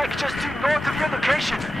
attack just due north of your location.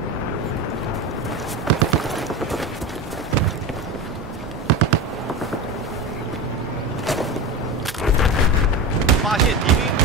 发现敌兵。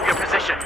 of your position.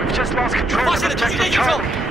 We've just lost control 发 of 现了敌军 objective 猎击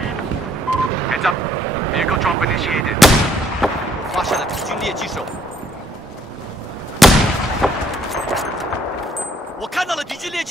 We've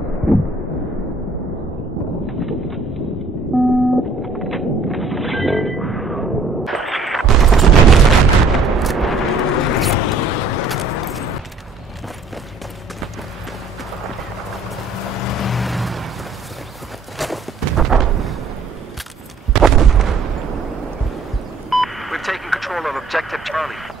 taken control of Objective Charlie.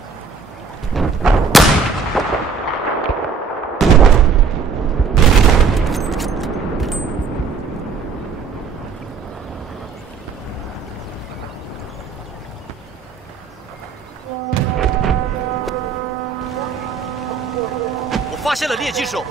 发现了猎击手。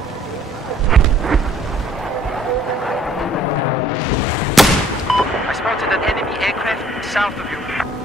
I spotted an enemy aircraft south of you. “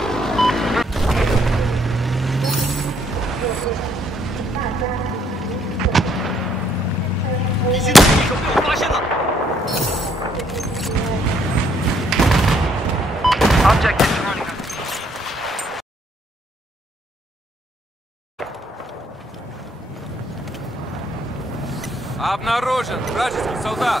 Обнаружен вражеский солдат.